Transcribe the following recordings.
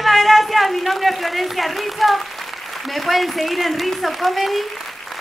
Muchísimas gracias, mi nombre es Florencia Rizzo. Me pueden seguir en Rizzo Comedy.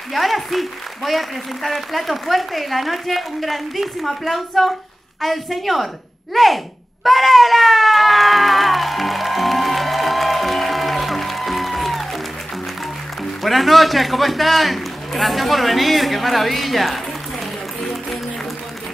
Y ahora sí, voy a presentar el plato fuerte de la noche. Un grandísimo aplauso al señor Led Varela. Buenas noches, ¿cómo están? Gracias por venir, qué maravilla.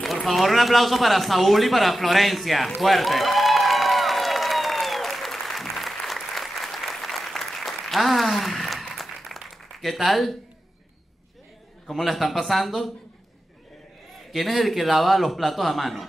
Por favor, un aplauso para Saúl y para Florencia. Fuerte. Ah, ¿qué tal? ¿Cómo la están pasando? ¿Quién es el que lava los platos a mano?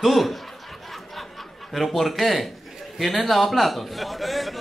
Tú. ¿Pero por qué? ¿Tienes lavaplatos?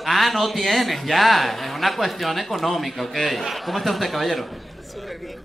Ah, no tienes, ya. Es una cuestión económica, ok. ¿Cómo está usted, caballero?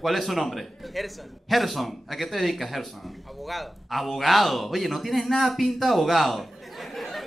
¿Cuál es su nombre? Gerson, Gerson. ¿A qué te dedicas, Gerson? abogado. Abogado. Oye, no tienes nada pinta de abogado.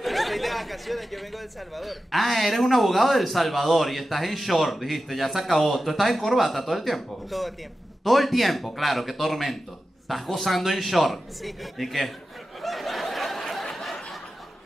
Estoy de vacaciones, yo vengo de El Salvador. Ah, eres un abogado del Salvador y estás en short, dijiste, ya se acabó. ¿Tú estás en corbata todo el tiempo? Todo el tiempo. Todo el tiempo, claro, qué tormento. Estás gozando en short. Sí. ¿Y qué?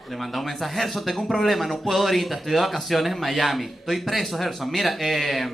Le manda un mensaje, Gerson, tengo un problema, no puedo ahorita, estoy de vacaciones en Miami. Estoy preso, Gerson. Mira, eh,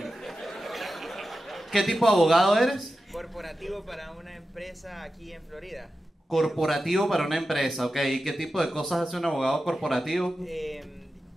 ¿qué tipo de abogado eres? Corporativo para una empresa aquí en Florida. Corporativo para una empresa, ok. ¿Y qué tipo de cosas hace un abogado corporativo? Eh,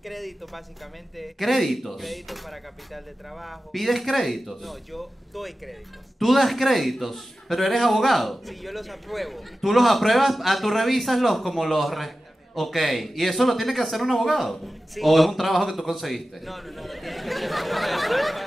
crédito, básicamente. Créditos. Créditos para capital de trabajo. ¿Pides créditos? No, yo doy créditos. Tú das créditos, pero eres abogado. Si yo los apruebo. Tú los apruebas, ah, tú revisas los como los... re- Ok, ¿y eso lo tiene que hacer un abogado? Sí. ¿O es un trabajo que tú conseguiste? No, no, no, no tiene que ser.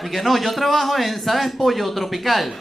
Y que no, yo trabajo en, ¿sabes? Pollo tropical.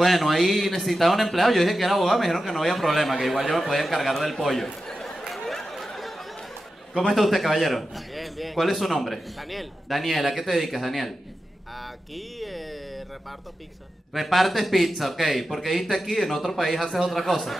Bueno, ahí necesitaba un empleado. Yo dije que era abogado, me dijeron que no había problema, que igual yo me podía encargar del pollo. ¿Cómo está usted, caballero? Bien, bien. ¿Cuál es su nombre? Daniel, Daniel, ¿a qué te dedicas, Daniel? aquí eh, reparto pizza. Repartes pizza, ok. Porque dijiste aquí, en otro país haces otra cosa.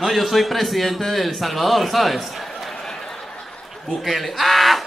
No, yo soy presidente de El Salvador, ¿sabes? Bukele. ¡Ah!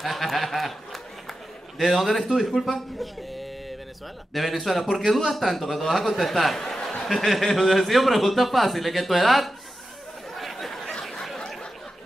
¿De dónde eres tú, disculpa? Venezuela. De Venezuela. ¿Por qué dudas tanto cuando vas a contestar? Me sido preguntas fáciles. ¿Que tu edad?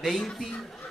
20.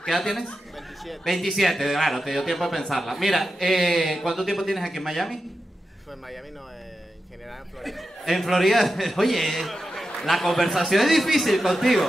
¿Qué edad tienes? 27. 27, claro, te dio tiempo a pensarla. Mira, eh, ¿cuánto tiempo tienes aquí en Miami? Pues Miami no, eh, en general en Florida. En Florida, oye, la conversación es difícil contigo.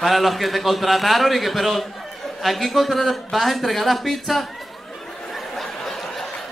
Para los que te contrataron y que, pero aquí vas a entregar las pizzas.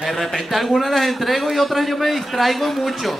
De repente algunas las entrego y otras yo me distraigo mucho.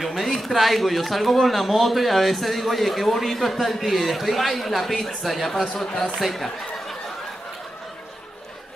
Yo me distraigo, yo salgo con la moto y a veces digo, oye, qué bonito está el día. Y después digo, ay, la pizza ya pasó, está seca.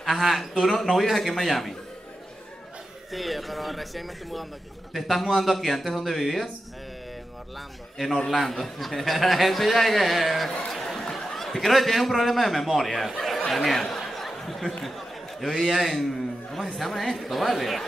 Ajá, tú no, no vives aquí en Miami. Sí, pero recién me estoy mudando aquí. ¿Te estás mudando aquí? ¿Antes dónde vivías? Eh, en Orlando. En Orlando. La gente ya que. Creo que tienes un problema de memoria, Daniel. Yo vivía en. ¿Cómo se llama esto? Vale.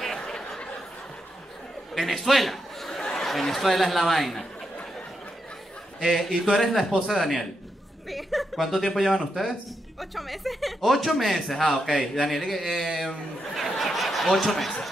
Venezuela. Venezuela es la vaina. Eh, y tú eres la esposa de Daniel. Sí, ¿Cuánto tiempo llevan ustedes? ocho meses. Ocho meses. Ah, ok. Daniel, eh, ocho meses.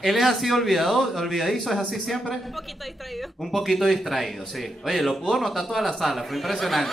¿Él es así olvidado, olvidadizo? ¿Es así siempre? Un poquito distraído. Un poquito distraído, sí. Oye, lo pudo notar toda la sala, fue impresionante.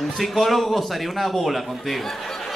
Un psicólogo gozaría una bola contigo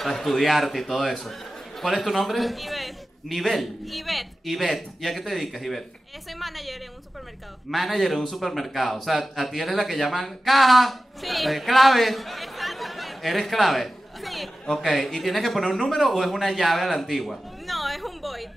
para estudiarte y todo eso. ¿Cuál es tu nombre? Ivette. Nivel. Ivette. Ivette. ¿Y a qué te dedicas, Ivette? Eh, soy manager en un supermercado. Manager en un supermercado. O sea, a ti eres la que llaman caja, Sí. eh, clave. Exactamente. Eres clave. Sí. Ok, ¿y tienes que poner un número o es una llave a la antigua? No, es un void.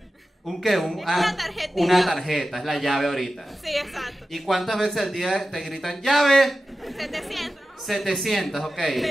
¿Un qué? Un, Es una tarjetita. Una tarjeta, es la llave ahorita. Sí, exacto. ¿Y cuántas veces al día te gritan llave? 700. 700, ok. Sí.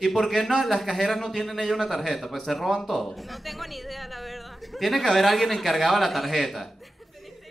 ¿Y por qué no las cajeras no tienen ella una tarjeta? Pues se roban todo. No tengo ni idea, la verdad. Tiene que haber alguien encargado de la tarjeta.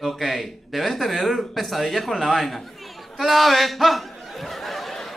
Ok, debes tener pesadillas con la vaina. ¡Clave! ¡Ah!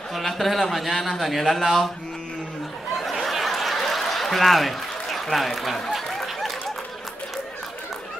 Son las 3 de la mañana, Daniel al lado. Mm. Clave, clave, clave.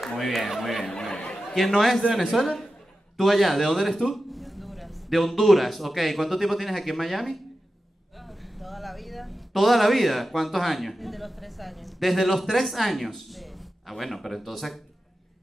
Muy bien, muy bien, muy bien. ¿Quién no es de Venezuela? ¿Tú allá? ¿De dónde eres tú? De Honduras. Ok. ¿Cuánto tiempo tienes aquí en Miami? Toda la vida, Toda la vida. ¿Cuántos años? desde los tres años. Desde los tres años. Sí. Ah, bueno, pero entonces,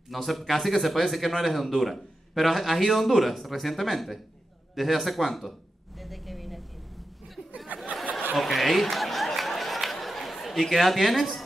no sé, casi que se puede decir que no eres de Honduras. Pero has, has ido a Honduras recientemente. ¿Desde hace cuánto? Desde que vine Ok. ¿Y qué edad tienes?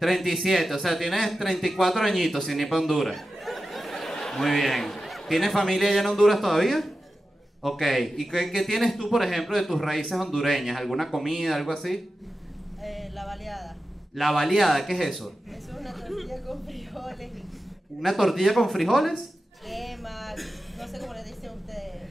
37, o sea, tienes 34 añitos sin ir para Honduras. Muy bien. ¿Tienes familia allá en Honduras todavía? Ok. ¿Y qué, qué tienes tú, por ejemplo, de tus raíces hondureñas? ¿Alguna comida, algo así? Eh, la baleada. La baleada, ¿qué es eso? Eso es una tortilla con frijoles ¿Una tortilla con frijoles? crema, no sé cómo le dicen ustedes,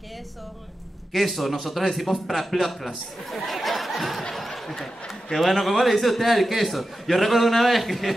queso. Queso, nosotros decimos praploclas. Qué bueno, ¿cómo le dice usted al queso? Yo recuerdo una vez que,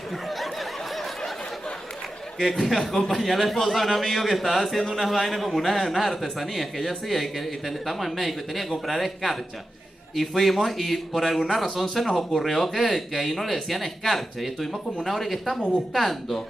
que, que acompañé a la esposa de un amigo que estaba haciendo unas vainas como unas, unas artesanías que ella hacía y que estábamos en México y tenía que comprar escarcha. Y fuimos y por alguna razón se nos ocurrió que, que ahí no le decían escarcha y estuvimos como una hora que estamos buscando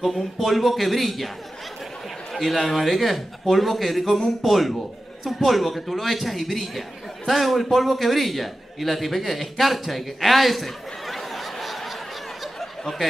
como un polvo que brilla. Y la marica, polvo que como un polvo. Es un polvo que tú lo echas y brilla. ¿Sabes el polvo que brilla? Y la tipa que escarcha y que ah ese. Ok,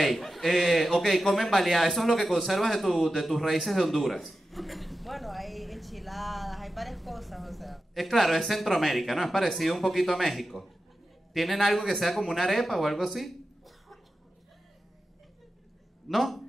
eh, ok, comen baleada. Eso es lo que conservas de, tu- de tus raíces de Honduras. Bueno, hay enchiladas, hay varias cosas, o sea. Es claro, es Centroamérica, ¿no? Es parecido un poquito a México. ¿Tienen algo que sea como una arepa o algo así? ¿No?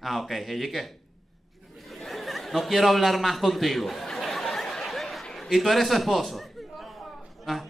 Ah, ok. ¿Ella y qué? No quiero hablar más contigo. ¿Y tú eres su esposo? Ah.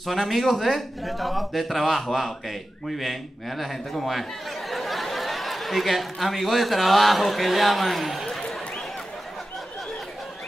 ¿Son amigos de? De trabajo. De trabajo, ah, ok. Muy bien. Mira la gente como es. Y que amigos de trabajo que llaman.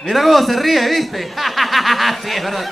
Mira cómo se ríe, ¿viste? sí, es verdad.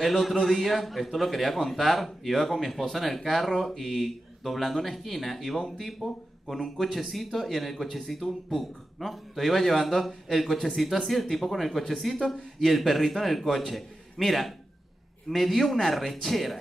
El otro día, esto lo quería contar, iba con mi esposa en el carro y doblando una esquina, iba un tipo con un cochecito y en el cochecito un pug, ¿no? Entonces iba llevando el cochecito así, el tipo con el cochecito y el perrito en el coche. Mira, me dio una rechera,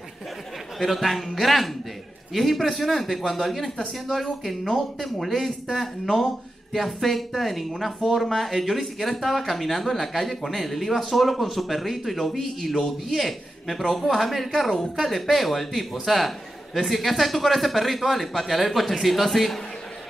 pero tan grande. Y es impresionante cuando alguien está haciendo algo que no te molesta, no te afecta de ninguna forma. Eh, Yo ni siquiera estaba caminando en la calle con él. Él iba solo con su perrito y lo vi y lo odié. Me provocó bajarme del carro, buscarle pego al tipo. O sea, decir, ¿qué haces tú con ese perrito? Vale, patearle el cochecito así.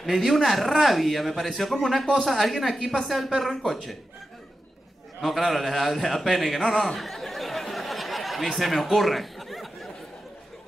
Me dio una rabia, me pareció como una cosa. ¿Alguien aquí pasea al perro en coche? No, claro, le da, le da pena y que no, no. Ni se me ocurre.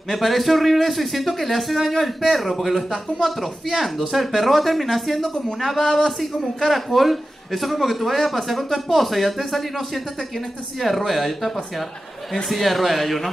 Me parece horrible eso y siento que le hace daño al perro porque lo estás como atrofiando. O sea, el perro va a terminar siendo como una baba así, como un caracol. Eso es como que tú vayas a pasear con tu esposa y antes de salir, no, siéntate aquí en esta silla de ruedas. Yo te voy a pasear en silla de ruedas, yo no.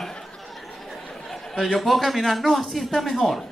Pero yo puedo caminar. No, así está mejor.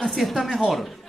Así está mejor.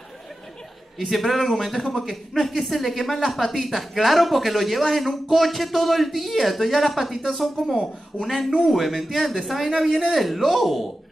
Y siempre el argumento es como que, no es que se le queman las patitas. Claro, porque lo llevas en un coche todo el día. Entonces ya las patitas son como una nube, ¿me entiendes? Esa vaina viene del lobo.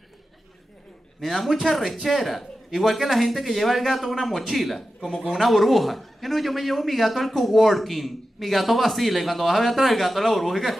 Me da mucha rechera. Igual que la gente que lleva el gato en una mochila, como con una burbuja. Que no, yo me llevo mi gato al coworking. Mi gato vacila y cuando vas a ver atrás el gato en la burbuja. ¿y qué?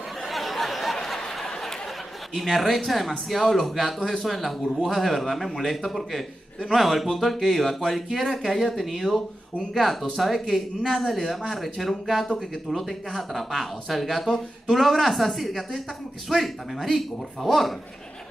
Y me arrecha demasiado los gatos esos en las burbujas, de verdad me molesta porque, de nuevo, el punto al que iba, cualquiera que haya tenido un gato sabe que nada le da más arrechera a un gato que que tú lo tengas atrapado. O sea, el gato, tú lo abrazas así, el gato ya está como que suéltame, marico, por favor.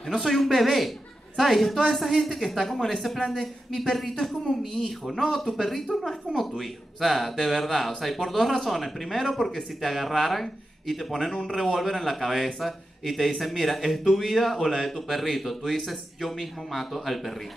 Yo no soy un bebé. ¿Sabes? Y toda esa gente que está como en ese plan de mi perrito es como mi hijo. No, tu perrito no es como tu hijo. O sea, de verdad. O sea, y por dos razones. Primero, porque si te agarraran y te ponen un revólver en la cabeza y te dicen, mira, ¿es tu vida o la de tu perrito? Tú dices, yo mismo mato al perrito.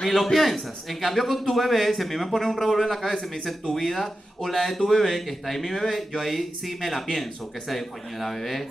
Ni lo piensas. En cambio, con tu bebé, si a mí me ponen un revólver en la cabeza y me dicen tu vida o la de tu bebé, que está ahí mi bebé, yo ahí sí me la pienso. Que sé, coño, la bebé.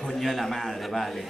Coño de la madre, vale.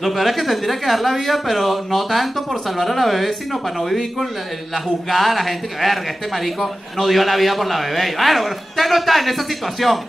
Lo peor es que tendría que dar la vida, pero no tanto por salvar a la bebé, sino para no vivir con la, la juzgada de la gente que, verga, este marico no dio la vida por la bebé. Bueno, usted no está en esa situación.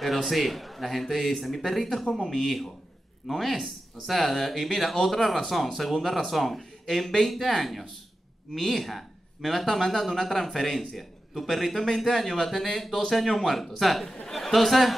Pero sí, la gente dice, mi perrito es como mi hijo. No es. O sea, y mira, otra razón, segunda razón. En 20 años, mi hija me va a estar mandando una transferencia. Tu perrito en 20 años va a tener 12 años muerto. O sea, entonces,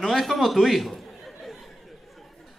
no es como tu hijo.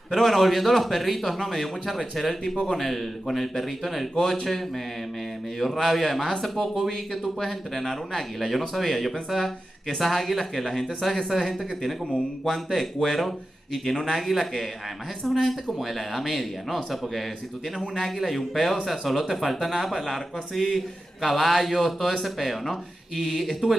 Pero bueno, volviendo a los perritos, ¿no? Me dio mucha rechera el tipo con el, con el perrito en el coche, me, me, me dio rabia. Además, hace poco vi que tú puedes entrenar un águila. Yo no sabía, yo pensaba que esas águilas, que la gente sabe esa gente que tiene como un guante de cuero Y tiene un águila que, además, esa es una gente como de la edad media, ¿no? O sea, porque si tú tienes un águila y un peo, o sea, solo te falta nada para el arco así, caballos, todo ese peo, ¿no? Y estuve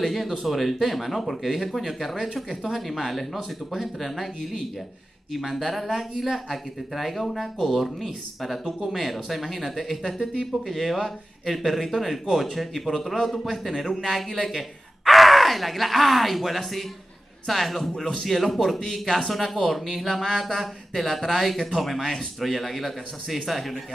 leyendo sobre el tema, ¿no? Porque dije, coño, qué arrecho que estos animales, ¿no? Si tú puedes entrenar una aguililla y mandar al águila a que te traiga una codorniz para tú comer. O sea, imagínate, está este tipo que lleva el perrito en el coche y por otro lado tú puedes tener un águila que, ¡ah! El águila, ¡ah! Y vuela así. ¿Sabes? Los, los cielos por ti, caza una codorniz, la mata, te la trae y que tome maestro. Y el águila te hace así, ¿sabes? Y uno que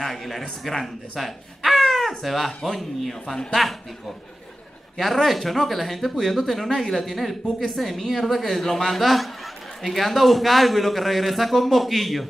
águila, eres grande, ¿sabes? ¡Ah! Se va, coño, fantástico. Qué arrecho, ¿no? Que la gente pudiendo tener un águila tiene el puque ese de mierda que lo manda y que anda a buscar algo y lo que regresa con moquillo.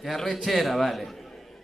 Qué arrechera, vale.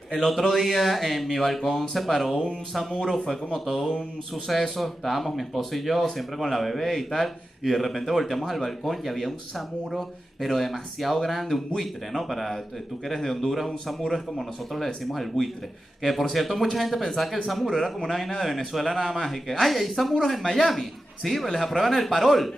El otro día en mi balcón se paró un samuro, fue como todo un suceso. Estábamos mi esposo y yo, siempre con la bebé y tal. Y de repente volteamos al balcón y había un samuro, pero demasiado grande, un buitre, ¿no? Para tú que eres de Honduras, un samuro es como nosotros le decimos el buitre. Que por cierto, mucha gente pensaba que el samuro era como una vaina de Venezuela nada más. Y que, ¡ay, hay samuros en Miami! Sí, pues les aprueban el parol.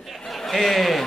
Eh,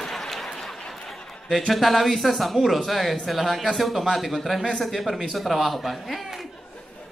de hecho, está la visa de Samuro, o sea, se las dan casi automático. En tres meses tiene permiso de trabajo, pa.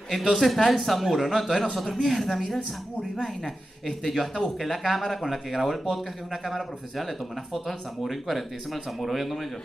Entonces está el Samuro, ¿no? Entonces nosotros, mierda, mira el Samuro y vaina. Este, yo hasta busqué la cámara con la que grabo el podcast, que es una cámara profesional, le tomé unas fotos al Samuro incoherentísimo, el Samuro viéndome yo.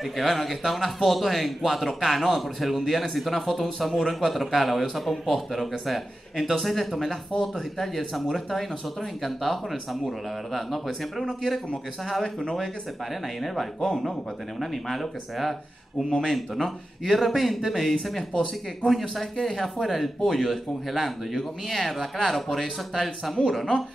Y que bueno, aquí están unas fotos en 4K, ¿no? Por si algún día necesito una foto de un Samuro en 4K, la voy a usar para un póster o que sea. Entonces les tomé las fotos y tal, y el Samuro estaba ahí, nosotros encantados con el Samuro, la verdad, ¿no? Pues siempre uno quiere como que esas aves que uno ve que se paren ahí en el balcón, ¿no? Como para tener un animal o que sea un momento, ¿no? Y de repente me dice mi esposa y que, coño, ¿sabes qué? Dejé afuera el pollo descongelando. Y yo digo, mierda, claro, por eso está el samuro, ¿no?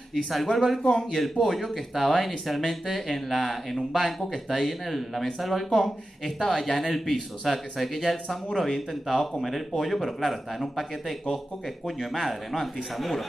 Y salgo al balcón y el pollo que estaba inicialmente en, la, en un banco que está ahí en la mesa del balcón, estaba ya en el piso. O sea, que sabe que ya el samuro había intentado comer el pollo, pero claro, estaba en un paquete de Costco que es coño de madre, ¿no? Antisamuro.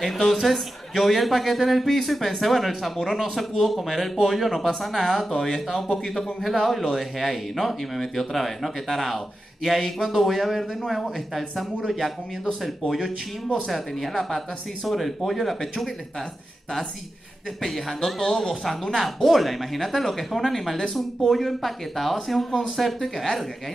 Entonces yo vi el paquete en el piso y pensé, bueno, el samuro no se pudo comer el pollo, no pasa nada, todavía estaba un poquito congelado y lo dejé ahí, ¿no? Y me metí otra vez, ¿no? Qué tarado. Y ahí cuando voy a ver de nuevo, está el samuro ya comiéndose el pollo chimbo, o sea, tenía la pata así sobre el pollo, la pechuga y le está, está así despellejando todo, gozando una bola. Imagínate lo que es para un animal de eso, un pollo empaquetado hacia un concepto y que, verga, que hay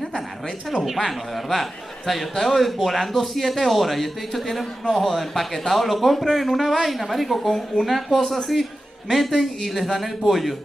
tan arrecha los humanos, de verdad. O sea, yo estaba volando siete horas y este dicho tiene un ojo de empaquetado, lo compran en una vaina, marico, con una cosa así, meten y les dan el pollo.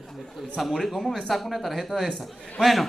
El samuro, ¿cómo me saco una tarjeta de esa? Bueno.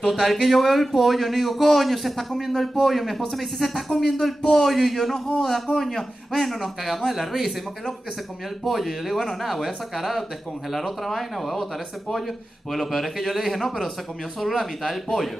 Total que yo veo el pollo y digo, coño, se está comiendo el pollo. Mi esposa me dice, se está comiendo el pollo. Y yo, no joda, coño. Bueno, nos cagamos de la risa. Dijimos, qué loco que se comió el pollo. Y yo le digo, bueno, nada, voy a sacar a descongelar otra vaina, voy a botar ese pollo. Porque lo peor es que yo le dije, no, pero se comió solo la mitad del pollo.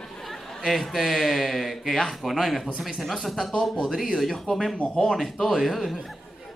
Este, qué asco, ¿no? Y mi esposa me dice, no, eso está todo podrido. Ellos comen mojones, todo. Y yo,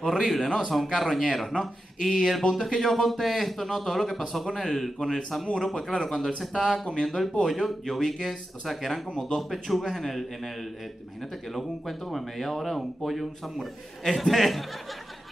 horrible, ¿no? Son carroñeros, ¿no? Y el punto es que yo conté esto, ¿no? Todo lo que pasó con el, con el samuro, pues claro, cuando él se estaba comiendo el pollo, yo vi que, o sea, que eran como dos pechugas en el, en el, eh, imagínate que luego un cuento como media hora un pollo y un samuro. Este,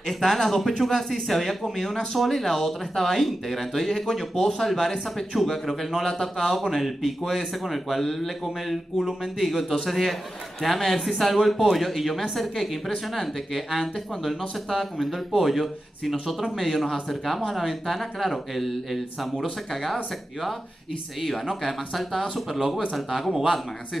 estaban las dos pechugas así, se había comido una sola y la otra estaba íntegra. Entonces dije, coño, puedo salvar esa pechuga. Creo que él no la ha tocado con el pico ese con el cual le come el culo un mendigo. Entonces dije, déjame ver si salvo el pollo. Y yo me acerqué, qué impresionante, que antes cuando él no se estaba comiendo el pollo, si nosotros medio nos acercábamos a la ventana, claro, el, el samuro se cagaba, se activaba y se iba, ¿no? Que además saltaba súper loco, porque saltaba como Batman, así,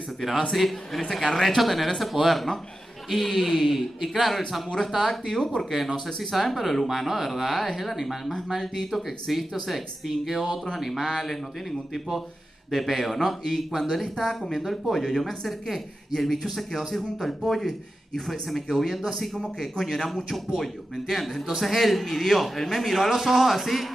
se tiraba así. Y dice, que arrecho tener ese poder, ¿no? Y, y claro, el samuro estaba activo porque no sé si saben, pero el humano de verdad es el animal más maldito que existe, o sea, extingue otros animales, no tiene ningún tipo de peo, ¿no? Y cuando él estaba comiendo el pollo, yo me acerqué y el bicho se quedó así junto al pollo y, y fue, se me quedó viendo así como que, coño, era mucho pollo, ¿me entiendes? Entonces él midió, él me miró a los ojos así,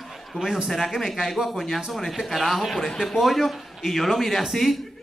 como dijo, ¿será que me caigo a coñazo con este carajo por este pollo? Y yo lo miré así,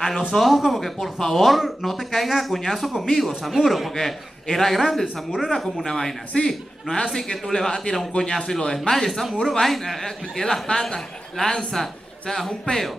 a los ojos como que por favor no te caigas a coñazo conmigo, Samuro, porque era grande, el Samuro era como una vaina así. No es así que tú le vas a tirar un coñazo y lo desmayes, Samuro vaina, eh, tiene las patas, lanza, o sea, es un peo.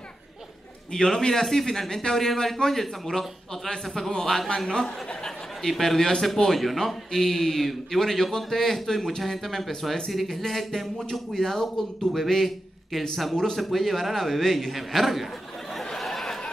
Y yo lo miré así, finalmente abrí el balcón y el Samuro otra vez se fue como Batman, ¿no? Y perdió ese pollo, ¿no? Y, y bueno, yo conté esto y mucha gente me empezó a decir que ten mucho cuidado con tu bebé, que el Samuro se puede llevar a la bebé. Y yo dije, verga.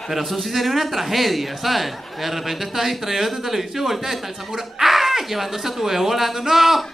Pero eso sí sería una tragedia, ¿sabes? De repente estás distraído de tu televisión, volteas, está el samuro, ¡ah! Llevándose a tu bebé volando, ¡no!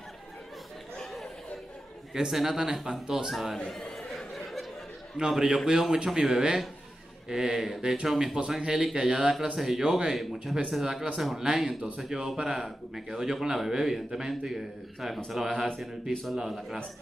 Qué escena tan espantosa, vale. No, pero yo cuido mucho a mi bebé. Eh, de hecho, mi esposa Angélica, ella da clases de yoga y muchas veces da clases online, entonces yo para me quedo yo con la bebé, evidentemente, y eh, ¿sabes? no se la voy a dejar así en el piso al lado de la clase.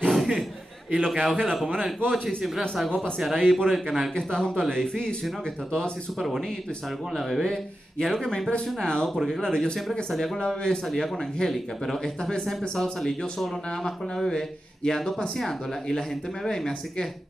y lo que hago es que la pongo en el coche y siempre la salgo a pasear ahí por el canal que está junto al edificio, ¿no? Que está todo así súper bonito y salgo con la bebé. Y algo que me ha impresionado, porque claro, yo siempre que salía con la bebé salía con Angélica, pero estas veces he empezado a salir yo solo nada más con la bebé y ando paseándola y la gente me ve y me hace que...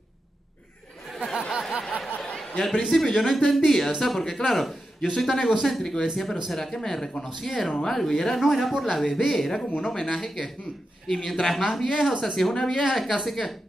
Y al principio yo no entendía, o sea, porque claro, yo soy tan egocéntrico decía, pero ¿será que me reconocieron o algo? Y era, no, era por la bebé, era como un homenaje que... hmm. Y mientras más vieja, o sea, si es una vieja es casi que...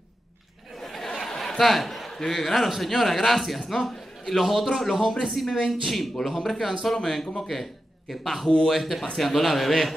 ¿Sabes? Yo digo, claro, señora, gracias, ¿no? Y los otros, los hombres sí me ven chimbo, los hombres que van solo me ven como que, que pajú este paseando la bebé.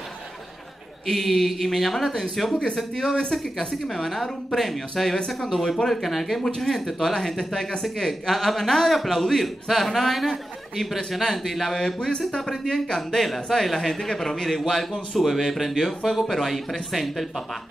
Y, me llama la atención porque he sentido a veces que casi que me van a dar un premio. O sea, hay veces cuando voy por el canal que hay mucha gente, toda la gente está de casi que. A, a, nada de aplaudir. O sea, es una vaina impresionante. Y la bebé pudiese estar prendida en candela, ¿sabes? La gente que, pero mira, igual con su bebé prendió en fuego, pero ahí presente el papá.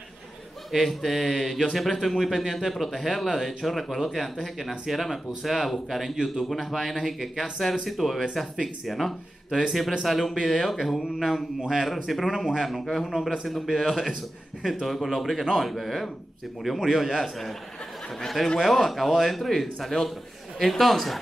Este, yo siempre estoy muy pendiente de protegerla. De hecho, recuerdo que antes de que naciera me puse a buscar en YouTube unas vainas y que qué hacer si tu bebé se asfixia, ¿no? Entonces siempre sale un video que es una mujer, siempre es una mujer, nunca ves un hombre haciendo un video de eso. Todo con el hombre que no, el bebé, si murió, murió ya. Se, se mete el huevo, acabó adentro y sale otro. Entonces,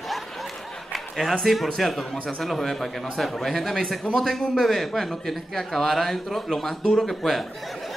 es así, por cierto, como se hacen los bebés, para que no sepa. Porque hay gente que me dice, ¿cómo tengo un bebé? Bueno, tienes que acabar adentro lo más duro que puedas.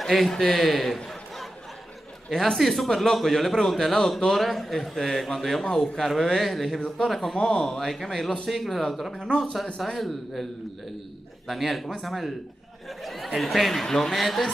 Este. Es así, súper loco. Yo le pregunté a la doctora, este, cuando íbamos a buscar bebés, le dije, doctora, ¿cómo hay que medir los ciclos? La doctora me dijo, no, ¿sabes, sabes el, el, el, Daniel, ¿cómo se llama? El, el pene. Lo metes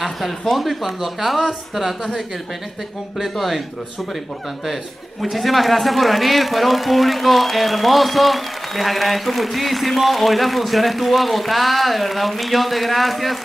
hasta el fondo y cuando acabas tratas de que el pene esté completo adentro. Es súper importante eso. Muchísimas gracias por venir, fueron un público hermoso. Les agradezco muchísimo. Hoy la función estuvo agotada, de verdad, un millón de gracias.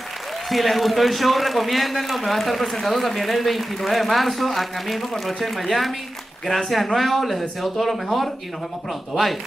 Si les gustó el show, recomiéndenlo. Me va a estar presentando también el 29 de marzo, acá mismo con Noche en Miami. Gracias de nuevo, les deseo todo lo mejor y nos vemos pronto. Bye.